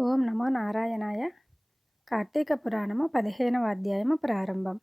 ఓం నమో నారాయణాయ. కార్తీక పురాణము పదిహేనవ అధ్యాయము ప్రారంభం.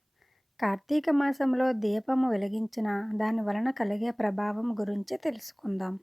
కార్తీక మాసంలో దీపము వెలిగించిన దాని వలన కలిగే ప్రభావం గురించి తెలుసుకుందాం.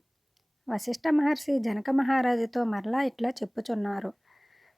వశిష్ఠ మహర్షి జనక మహారాజుతో మరలా ఇట్లా చెప్పుచున్నారు.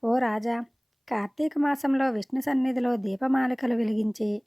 ఓ రాజా కార్తీక మాసంలో విష్ణు సన్నిధిలో దీపమాలికలు వెలిగించి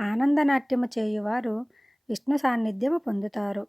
ఆనందనాట్యము చేయువారు విష్ణు సాన్నిధ్యము పొందుతారు.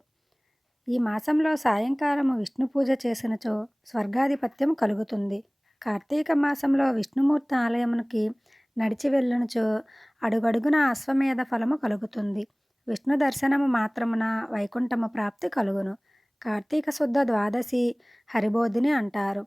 ఈ మాసంలో సాయంకాలము విష్ణు పూజ చేసినచో స్వర్గాధిపత్యం కలుగుతుంది. కార్తీక మాసంలో విష్ణుమూర్తి ఆలయమునికి నడిచి వెళ్ళునుచో అడుగడుగున అశ్వమేధ ఫలము కలుగుతుంది. విష్ణు దర్శనము మాత్రమున వైకుంఠము ప్రాప్తి కలుగును. కార్తీక శుద్ధ ద్వాదశి హరిబోధిని అంటారు.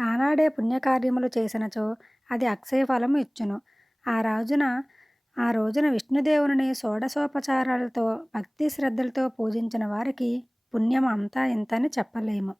ఆనాడే పుణ్యకార్యములు చేసినచో అది అక్షయ ఫలము ఇచ్చును. ఆ రోజున ఆ రోజున విష్ణుదేవుని షోడశోపచారాలతో భక్తి శ్రద్ధలతో పూజించిన వారికి పుణ్యం అంతా ఇంతని చెప్పలేము.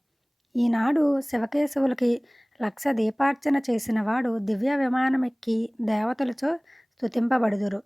ఈనాడు శివకేశవులకి లక్ష దీపార్చన చేసినవాడు దివ్య విమానమెక్కి దేవతలచో దేవతలతో స్తుతింపబడుదురు.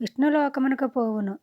విష్ణులోకమునకు పోవును.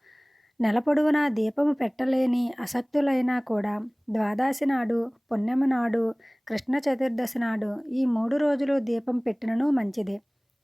నెలపొడుగునా దీపము పెట్టలేని అసక్తులైనా కూడా ద్వాదశి నాడు పుణ్యము నాడు కృష్ణ చతుర్దశి నాడు ఈ మూడు రోజులు దీపం పెట్టినను మంచిదే.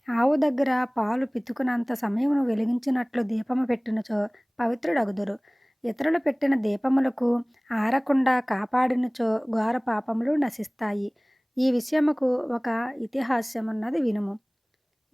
ఆవు దగ్గర పాలు పితుకునంత సమయమును వెలిగించినట్లు దీపము పెట్టినచో పవిత్రుడగుదురు. ఇతరులు పెట్టిన దీపములకు ఆరకుండా కాపాడినచో ఘోర పాపములు నశిస్తాయి. ఈ విషయముకు ఒక ఇతిహాస్యమున్నది వినుము.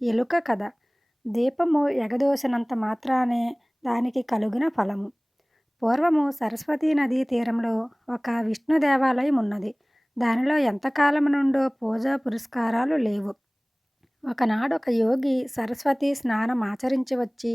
ఎలుక కథ దీపము ఎగదోసినంత మాత్రానే దానికి కలుగిన ఫలము. పూర్వము సరస్వతీ నదీ తీరంలో ఒక విష్ణు దేవాలయం ఉన్నది దానిలో ఎంతకాలం నుండో పూజ పురస్కారాలు లేవు. ఒకనాడు ఒక యోగి సరస్వతి స్నానం ఆచరించి వచ్చి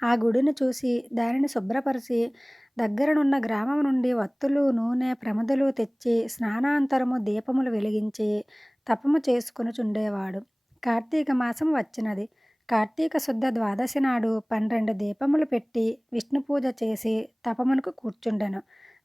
ఆ గుడిని చూసి దానిని శుభ్రపరిచి దగ్గరనున్న గ్రామం నుండి వత్తులు నూనె ప్రమదలు తెచ్చి స్నానాంతరము దీపములు వెలిగించి తపము చేసుకొనుచుండేవాడు. కార్తీక మాసం వచ్చినది. కార్తీక శుద్ధ ద్వాదశి నాడు పన్నెండు దీపములు పెట్టి విష్ణు పూజ చేసి తపమునకు కూర్చుండెను.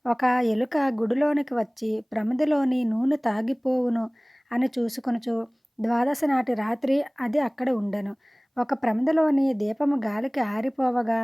ఒక ఎలుక గుడిలోనికి వచ్చి ప్రమిదిలోని నూనె తాగిపోవును అని చూసుకొనుచు ద్వాదశి నాటి రాత్రి అది అక్కడ ఉండెను. ఒక ప్రమిదలోని దీపము గాలికి ఆరిపోవగా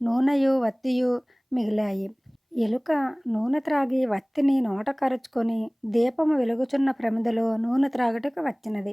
నూనెయు వత్తియు మిగిలాయి. ఎలుక నూనె త్రాగి వత్తిని నోట కరుచుకొని దీపము వెలుగుచున్న ప్రమిదలో నూనె త్రాగుటకు వచ్చినది.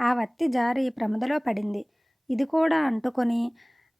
ఆ వత్తి జారి ప్రమిదలో పడింది. ఇది కూడా అంటుకొని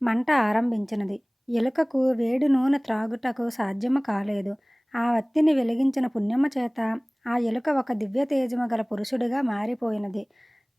మంట ఆరంభించినది. ఎలుకకు వేడి నూనె త్రాగుటకు సాధ్యము కాలేదు. ఆ వత్తిని వెలిగించిన పుణ్యమ చేత ఆ ఎలుక ఒక దివ్య తేజము గల పురుషుడిగా మారిపోయినది.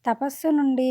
తపస్సు నుండి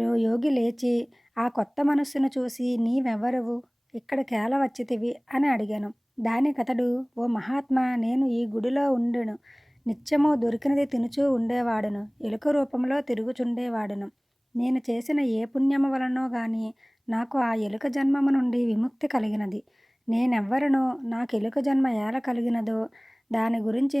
యోగి లేచి ఆ కొత్త మనస్సును చూసి నీవెవరువు? ఇక్కడికేల వచ్చితివి అని అడిగాను. దానికతడు ఓ మహాత్మా నేను ఈ గుడిలో ఉండెను. నిత్యము దొరికినది తినుచూ ఉండేవాడును. ఎలుక రూపంలో తిరుగుచుండేవాడును. నేను చేసిన ఏ పుణ్యము వలనో గాని నాకు ఆ ఎలుక జన్మము నుండి విముక్తి కలిగినది. నేనెవ్వరనో నాకు ఎలుక జన్మ ఎలా కలిగినదో దాని గురించి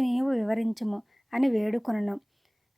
నీవు వివరించుము అని వేడుకొనను.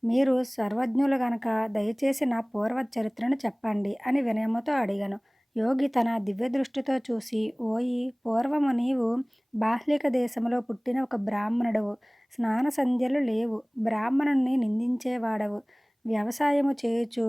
మీరు సర్వజ్ఞులు గనక దయచేసి నా పూర్వ చరిత్రను చెప్పండి అని వినయముతో అడిగాను. యోగి తన దివ్య దృష్టితో చూసి ఓయి పూర్వము నీవు బాహ్లిక దేశంలో పుట్టిన ఒక బ్రాహ్మణుడవు. స్నాన సంధ్యలు లేవు. బ్రాహ్మణుని నిందించేవాడవు. వ్యవసాయము చేయుచు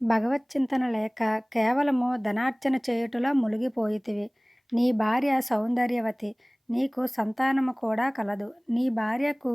భగవచ్చింతన లేక కేవలము ధనార్చన చేయుటలో మునిగిపోయితివి. నీ భార్య సౌందర్యవతి. నీకు సంతానము కూడా కలదు. నీ భార్యకు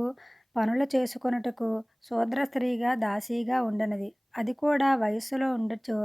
పనులు చేసుకొనుటకు శూద్ర స్త్రీగా దాసీగా ఉండనిది. అది కూడా వయస్సులో ఉండొచ్చు.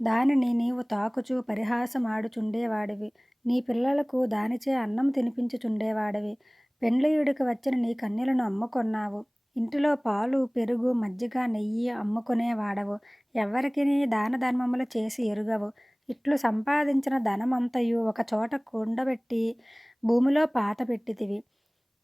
దానిని నీవు తాకుచు పరిహాసమాడుచుండేవాడివి. నీ పిల్లలకు దానిచే అన్నం తినిపించుచుండేవాడివి. పెండ్లియుడికి వచ్చిన నీ కన్యలను అమ్ముకొన్నావు. ఇంటిలో పాలు పెరుగు మజ్జిగ నెయ్యి అమ్ముకునేవాడవు. ఎవరికి దాన ధర్మములు చేసి ఎరుగవు. ఇట్లు సంపాదించిన ధనమంతయు ఒక చోట కుండబెట్టి భూమిలో పాత పెట్టితివి.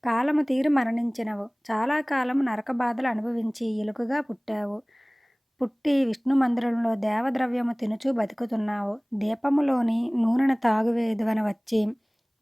కాలము తీరి మరణించినవు. చాలా కాలం నరక బాధలు అనుభవించి ఎలుకగా పుట్టావు. పుట్టి విష్ణు మందిరంలో దేవద్రవ్యము తినుచూ బతుకుతున్నావు. దీపములోని నూనెను తాగువేదువని వచ్చి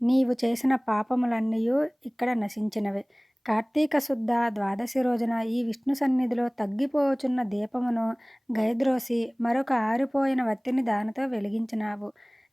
నీవు చేసిన పాపములన్నీ ఇక్కడ నశించినవి. కార్తీక శుద్ధ ద్వాదశి రోజున ఈ విష్ణు సన్నిధిలో తగ్గిపోచున్న దీపమును గైద్రోసి మరొక ఆరిపోయిన వత్తిని దానితో వెలిగించినావు.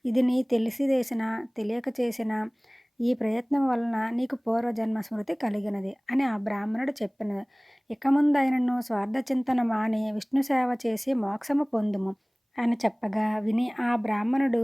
ఇది నీ తెలిసి చేసిన తెలియక చేసిన ఈ ప్రయత్నం వలన నీకు పూర్వజన్మ స్మృతి కలిగినది అని ఆ బ్రాహ్మణుడు చెప్పిన ఇక ముందైనను స్వార్థ చింతన మాని విష్ణు సేవ చేసి మోక్షము పొందుము అని చెప్పగా విని ఆ బ్రాహ్మణుడు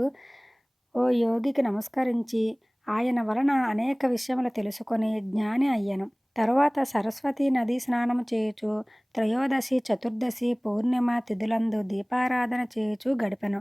ఓ యోగికి నమస్కరించి ఆయన వలన అనేక విషయములు తెలుసుకొని జ్ఞాని అయ్యను. తరువాత సరస్వతీ నదీ స్నానము చేయుచు త్రయోదశి చతుర్దశి పూర్ణిమ తిథులందు దీపారాధన చేయుచు గడిపెను.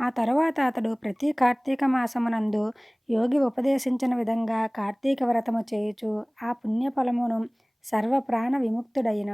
ఆ తరువాత అతడు ప్రతి కార్తీక మాసమునందు యోగి ఉపదేశించిన విధంగా కార్తీక వ్రతము చేయుచు ఆ పుణ్యఫలమును సర్వప్రాణ విముక్తుడైన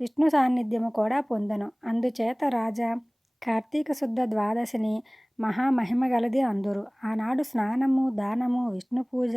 విష్ణు సాన్నిధ్యము కూడా పొందను. అందుచేత రాజా కార్తీక శుద్ధ ద్వాదశిని మహామహిమగలది అందురు. ఆనాడు స్నానము దానము విష్ణు పూజ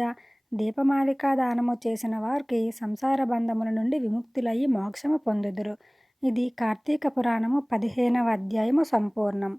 దీపమాలికా దానము చేసిన వారికి సంసార బంధముల నుండి విముక్తులయ్యి మోక్షము పొందుదురు. ఇది కార్తీక పురాణము పదిహేనవ అధ్యాయము సంపూర్ణం.